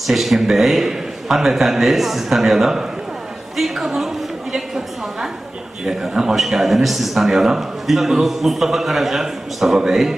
Seçkin Bey. Hanımefendi sizi tanıyalım. Dil kabuğu Dilek Köksal ben. Dilek Hanım hoş geldiniz. Sizi tanıyalım. Grup Mustafa Karaca, Mustafa Bey.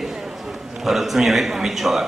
Arıtım Yemek Ümit Çolak.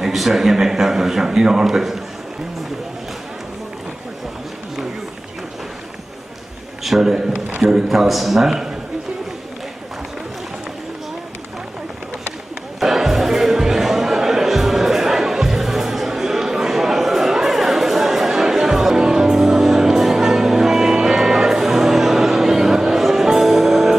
Ne güzel yemekler hocam. Yine orada. Şöyle görüntü alsınlar.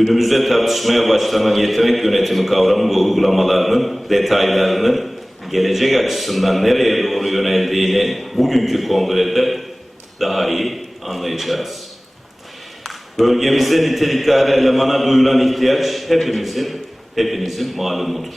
Günümüzde tartışmaya başlanan yetenek yönetimi kavramı ve uygulamalarının detaylarını gelecek açısından nereye doğru yöneldiğini bugünkü kongrede daha iyi anlayacağız. Bölgemizde nitelikli elemana duyulan ihtiyaç hepimizin, hepinizin malumudur.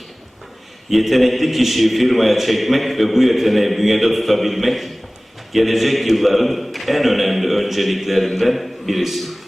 Yetenekli kişiyi firmaya çekmek ve bu yeteneği bünyede tutabilmek gelecek yılların en önemli önceliklerinden birisi.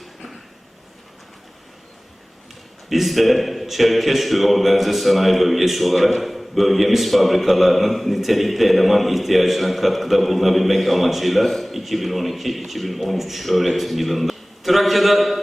Biz de Çerkezköy Organize Sanayi Bölgesi olarak bölgemiz fabrikalarının nitelikli eleman ihtiyacına katkıda bulunabilmek amacıyla 2012-2013 öğretim yılında Trakya'da,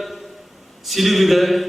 Silivri'de,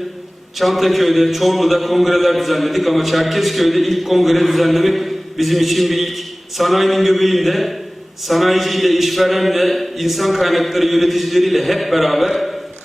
Çantaköy'de, Çorlu'da kongreler düzenledik ama Çerkezköy'de ilk kongre düzenlemek bizim için bir ilk. Sanayinin göbeğinde, sanayiciyle, işverenle, insan kaynakları yöneticileriyle hep beraber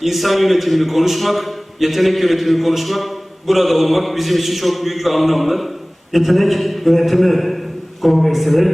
insan yönetimini konuşmak, yetenek yönetimini konuşmak, burada olmak bizim için çok büyük ve anlamlı. Yetenek Yönetimi Kongresini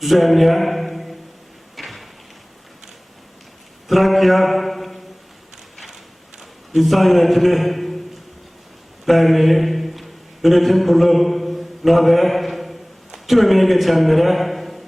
düzenleyen Trakya İnsan Yönetimi Derneği Yönetim Kurulu'na ve tüm emeği geçenlere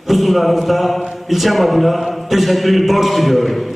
huzurlarınızda ilçem adına teşekkür borç diliyorum.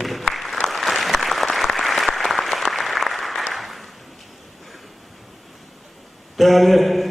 Değerli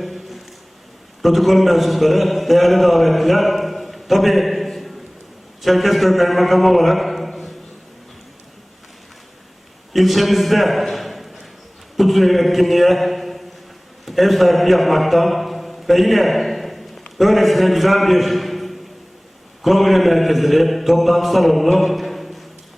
protokol mensupları, değerli davetliler, tabi Çerkezköy Kaymakamı olarak ilçemizde bu tür etkinliğe ev sahipliği yapmaktan ve yine böylesine güzel bir kongre merkezini, toplantı salonunu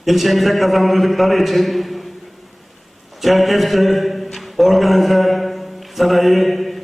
ilçemize kazandırdıkları için Çerkezköy Organize Sanayi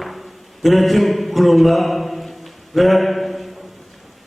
Yönetim Kurulu'na ve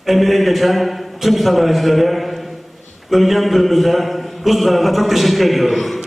emeğe geçen tüm sanayicilere, bölge müdürümüze, huzurlarına çok teşekkür ediyorum.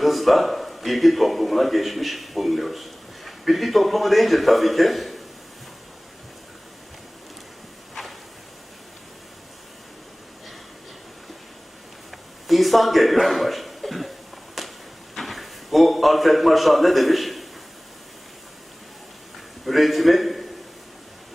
hızla bilgi toplumuna geçmiş bulunuyoruz. Bilgi toplumu deyince tabii ki insan geliyor en baş. Bu Alfred Marshall ne demiş? Üretimi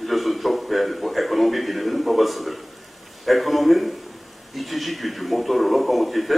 biliyorsun çok beğendim. Bu ekonomi biliminin babasıdır. Ekonominin itici gücü, motoru, lokomotifi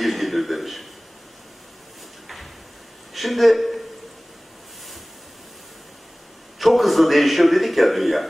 bilgidir demiş. Şimdi çok hızlı değişiyor dedik ya dünya.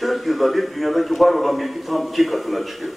3-4 yılda bir dünyadaki var olan bilgi tam iki katına çıkıyor.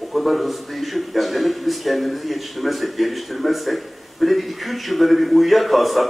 O kadar hızlı değişiyor ki yani demek ki biz kendimizi yetiştirmezsek, geliştirmezsek, böyle bir 2-3 yılda bir uyuya kalsak,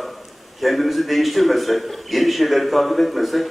kendimizi değiştirmesek, yeni şeyleri takip etmesek,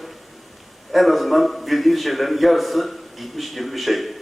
en azından bildiğimiz şeylerin yarısı gitmiş gibi bir şey.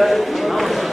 Thank